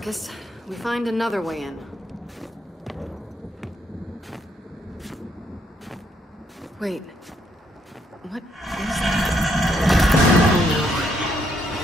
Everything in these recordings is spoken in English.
Marcus. We find another way in. Wait. What is that?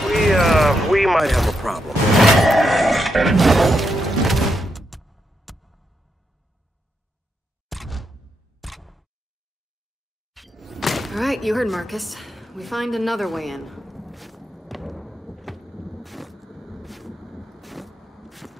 We, uh, we might have a problem. All right, you heard Marcus. We find another way in.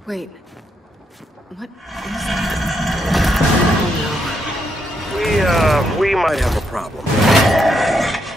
Wait. What is that? We, uh, we might have a problem.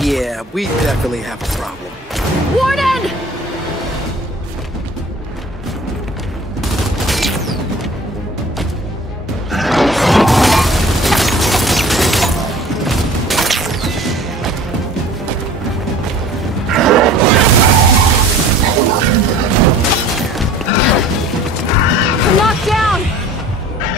Yeah, we definitely have a problem. Warden!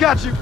got you.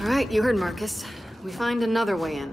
All right, you heard Marcus. We find another way in.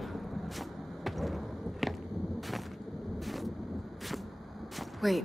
Wait.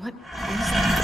What is that?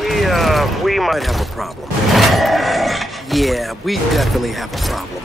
We, uh, we might have a problem. Yeah, we definitely have a problem.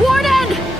Warden!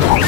Oh.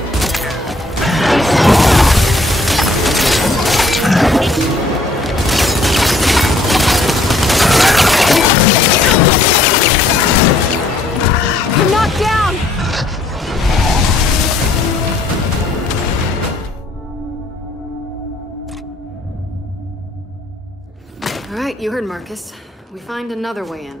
You heard Marcus. We find another way in.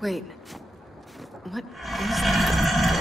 Wait. What is that?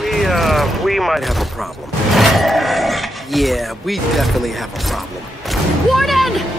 We, uh, we might have a problem. Yeah, we definitely have a problem. Warden!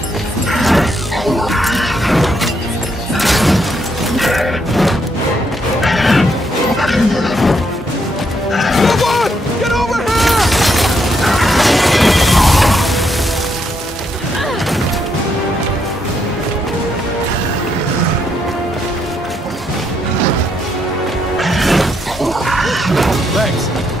Thanks.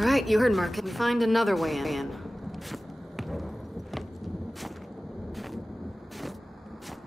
Alright, you heard Marcus. We find another way in.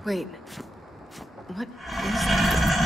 Wait. What is that?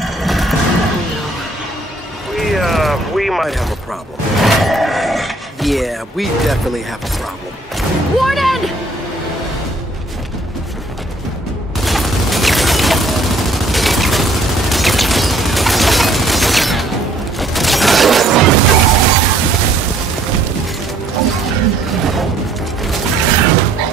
We, uh, we might have a problem. Yeah, we definitely have a problem. Warden!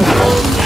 I'm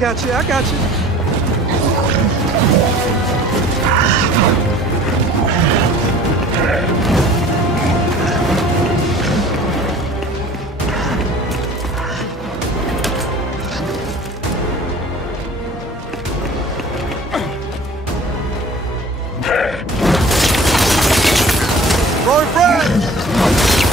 got you, I got you.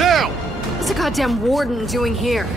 down! What's a goddamn warden doing here?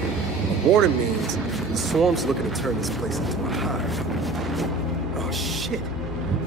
A warden means the swarm's looking to turn this place into a hive. Oh, shit.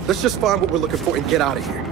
Let's just find what we're looking for and get out of here.